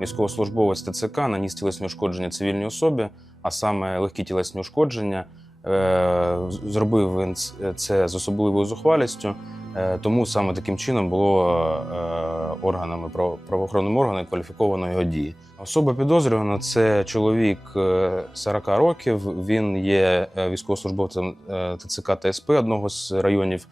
військовослужбовець ТЦК наніс тілесні ушкодження цивільній особі, а саме легкі тілесні ушкодження. Е, Зробив він це з особливою зухвалістю, е, тому саме таким чином було е, органами право- правоохоронними органами кваліфіковано його дії. Особа підозрювана це чоловік е, 40 років. Він є військовослужбовцем ТЦК ТСП одного з районів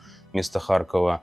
міста Харкова.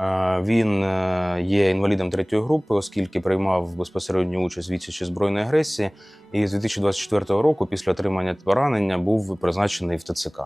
Е, Він е, є інвалідом третьої групи, оскільки приймав безпосередню участь в відсічі збройної агресії. І з 2024 року, після отримання поранення, був призначений в ТЦК.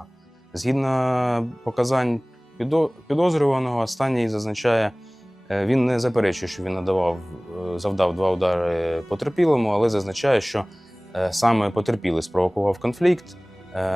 Згідно показань підо- підозрюваного, останній зазначає, е, він не заперечує, що він надавав, завдав два удари потерпілому, але зазначає, що саме потерпілий спровокував конфлікт,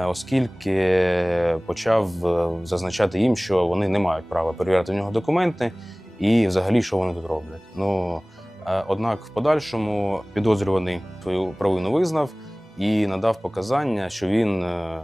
оскільки почав е, зазначати їм, що вони не мають права перевіряти в нього документи і взагалі, що вони тут роблять. Ну, е, однак, в подальшому підозрюваний свою провину визнав і надав показання, що він е,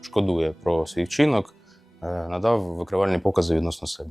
шкодує про свій вчинок, е, надав викривальні покази відносно себе.